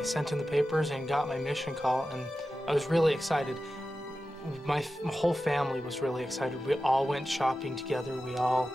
I sent in the papers and got my mission call, and I was really excited. My, my whole family was really excited. We all went shopping together. We all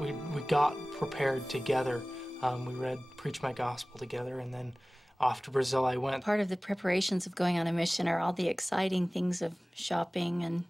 we, we got prepared together. Um, we read Preach My Gospel together, and then off to Brazil I went. Part of the preparations of going on a mission are all the exciting things of shopping and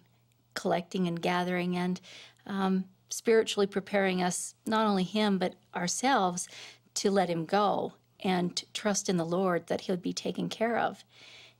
collecting and gathering and um, spiritually preparing us, not only him, but ourselves, to let him go and trust in the Lord that He'd be taken care of.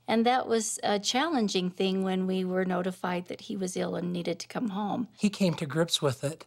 And that was a challenging thing when we were notified that he was ill and needed to come home. He came to grips with it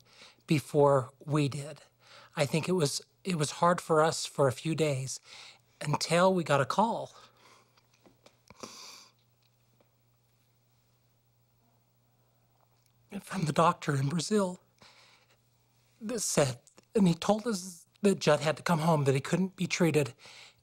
before we did. I think it was it was hard for us for a few days until we got a call. From the doctor in Brazil that said, and he told us that Judd had to come home, that he couldn't be treated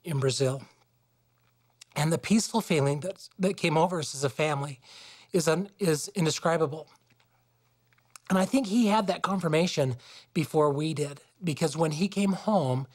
in Brazil. And the peaceful feeling that, that came over us as a family is, un, is indescribable. And I think he had that confirmation before we did, because when he came home,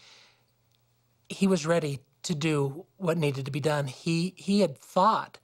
he was ready to do what needed to be done. He he had thought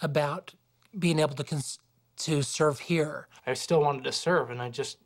about being able to to serve here. I still wanted to serve, and I just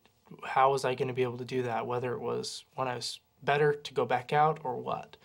how was I going to be able to do that? Whether it was when I was better to go back out or what.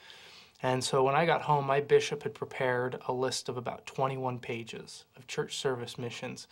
And so when I got home, my bishop had prepared a list of about 21 pages of church service missions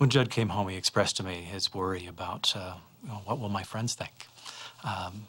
when Judd came home, he expressed to me his worry about uh, what will my friends think. Um,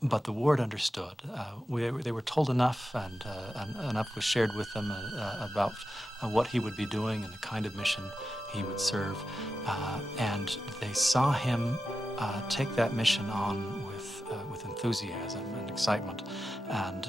but the ward understood. Uh, we, they were told enough, and, uh, and, enough was shared with them uh, uh, about what he would be doing and the kind of mission he would serve. Uh, and they saw him uh, take that mission on with, uh, with enthusiasm and excitement. And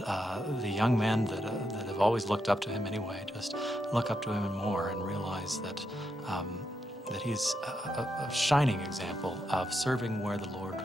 the young men that, that have always looked up to him anyway just look up to him more and realize that um, that he's a, a, shining example of serving where the Lord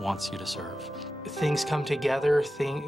wants you to serve. Things come together thing,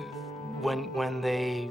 when, when they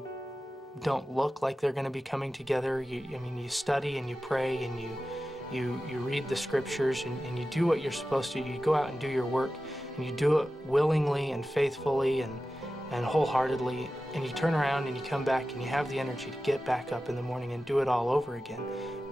don't look like they're going to be coming together. You, I mean, you study and you pray and you, you, you read the scriptures and, and you do what you're supposed to. You go out and do your work and you do it willingly and faithfully and, and wholeheartedly. And you turn around and you come back and you have the energy to get back up in the morning and do it all over again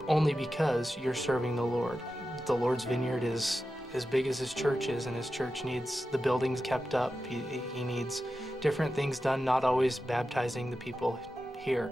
only because you're serving the Lord. The Lord's vineyard is as big as his church is, and his church needs the buildings kept up. He, he needs different things done, not always baptizing the people here.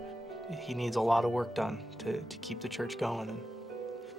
He needs a lot of work done to, to keep the church going.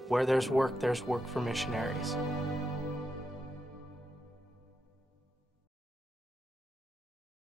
Where there's work, there's work for missionaries.